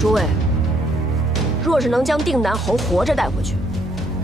诸位，若是能将定南侯活着带回去，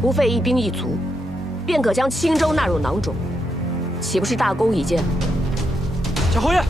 不费一兵一卒，便可将青州纳入囊中，岂不是大功一件？小侯爷，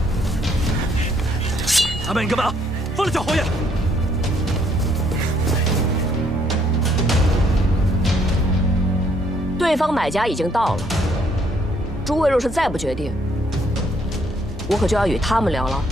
阿妹，你干嘛？放了小侯爷！对方买家已经到了，诸位若是再不决定，我可就要与他们聊了。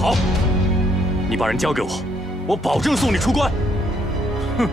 好，你把人交给我，我保证送你出关。哼，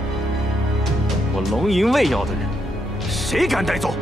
我龙吟卫要的人，谁敢带走？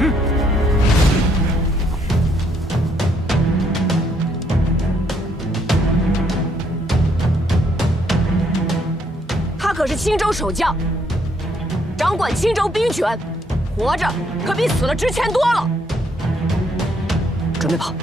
嗯。他可是青州守将，掌管青州兵权，活着可比死了值钱多了。准备跑。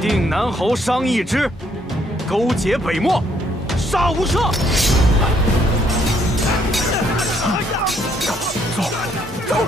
定南侯商议之，勾结北漠，杀无赦。走，走！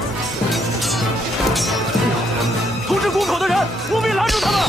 通知谷口的人，务必拦住他们。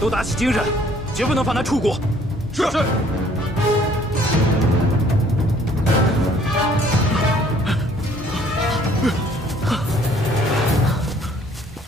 都打起精神，绝不能放他出国。是是。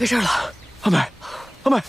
没事了，阿美，阿美，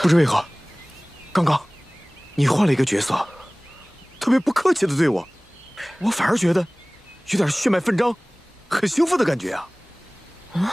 不知为何，刚刚你换了一个角色，特别不客气的对我，我反而觉得有点血脉奋张，很兴奋的感觉啊。啊？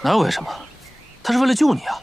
哪有为什么？他是为了救你啊。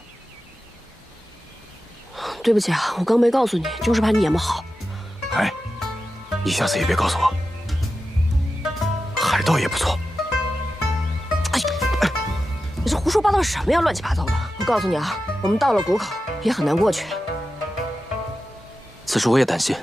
对不起啊，我刚没告诉你，就是怕你演不好。哎，你下次也别告诉我。海盗也不错。你这胡说八道什么呀？乱七八糟的！我告诉你啊，我们到了谷口也很难过去。此事我也担心。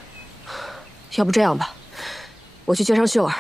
要不这样吧，我去接上秀儿，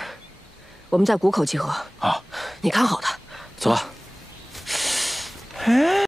我们在谷口集合。啊，你看好他。走吧。哎。